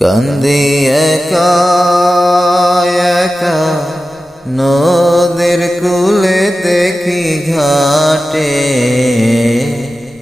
কান্দি একা একা নদীর কুলে দেখি ঘাটে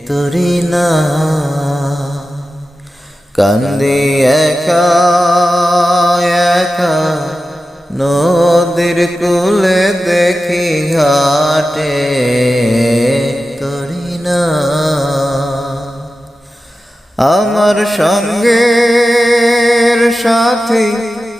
তরি না। কান্দি একা একা নদীর কুলে দেখি ঘাটে তরি না। আমার সঙ্গের সাথী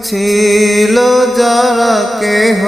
ছিল যারা কেহ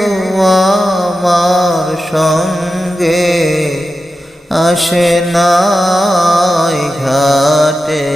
আমার সঙ্গে আসে নাই ঘাটে।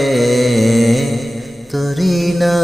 তরি না।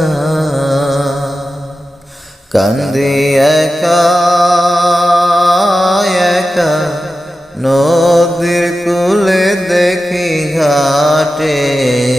কান্দি একা একা নদীর কুলে দেখি ঘাটে।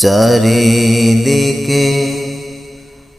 চারিদিকে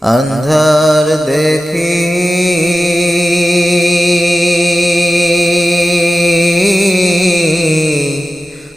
অন্ধার দেখি।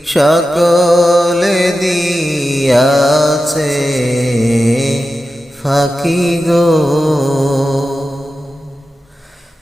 সকলে দিয়াছে ফাঁকি গো।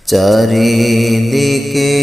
চারিদিকে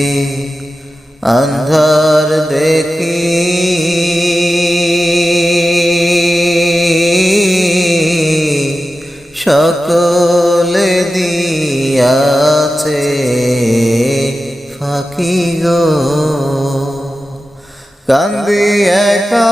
অন্ধার দেখি। সকলে দিয়াছে ফাঁকি গো। কান্দি একা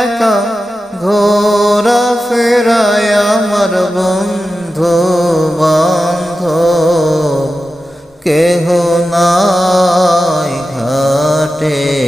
একা ঘোরা ফেরায় আমার বন্ধু বান্ধব। কেহ নাই ঘাটে।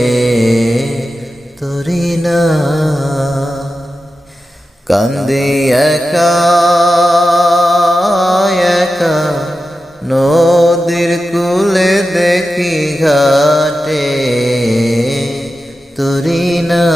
কান্দি একা একা। নদীর কুলে দেখি ঘাটে তরি না।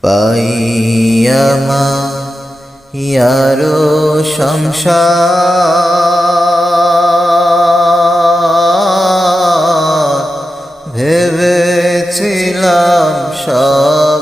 পাইয়ামা ইয়ারো সংসার।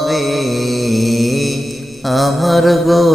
সবই আমার গো।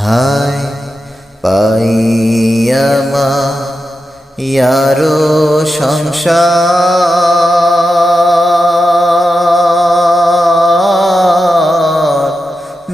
হায় পাইয়ামা ইয়ারো সংসার।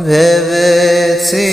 ভেবেছিলাম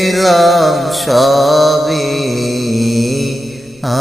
সবই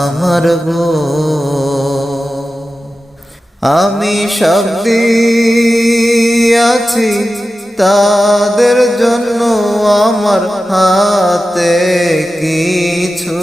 আমার গো। আমি সব আছি তাদের জন্য আমার হাতে কিছু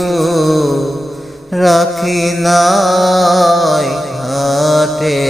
রাখি নাই, হাটে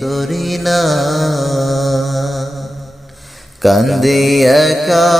তরি না। কান্দি একা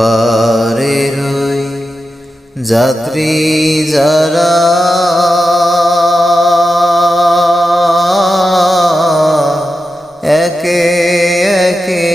পারে রই যাত্রী যারা একে একে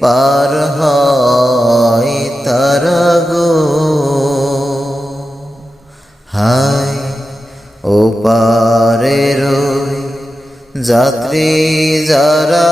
পার হয় তারা গো। হায় ও পারে রই যাত্রী যারা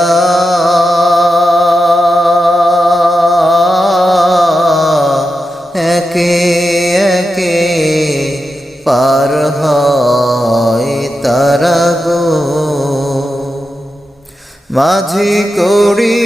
মাঝি করি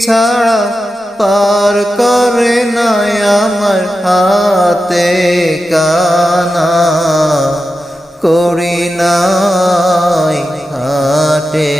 ছাড়া পার করে নাই আমার হাতে কানা। করি নাই হাটে,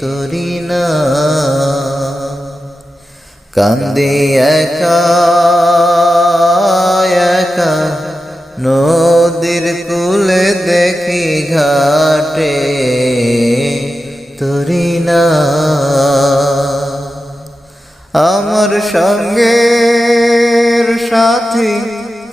তরি না। কান্দি একা একা নদীর কুলে দেখি ঘাটে। সঙ্গের সাথী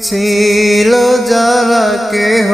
ছিল যারা কেহ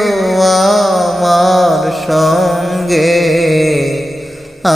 আমার সঙ্গে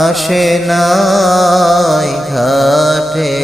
আসে নাই ঘাটে,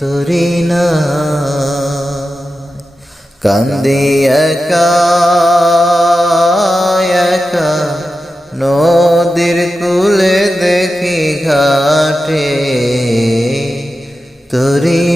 তরি না। কান্দি একা একা নদীর কুলে দেখি ঘাটে।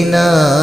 না।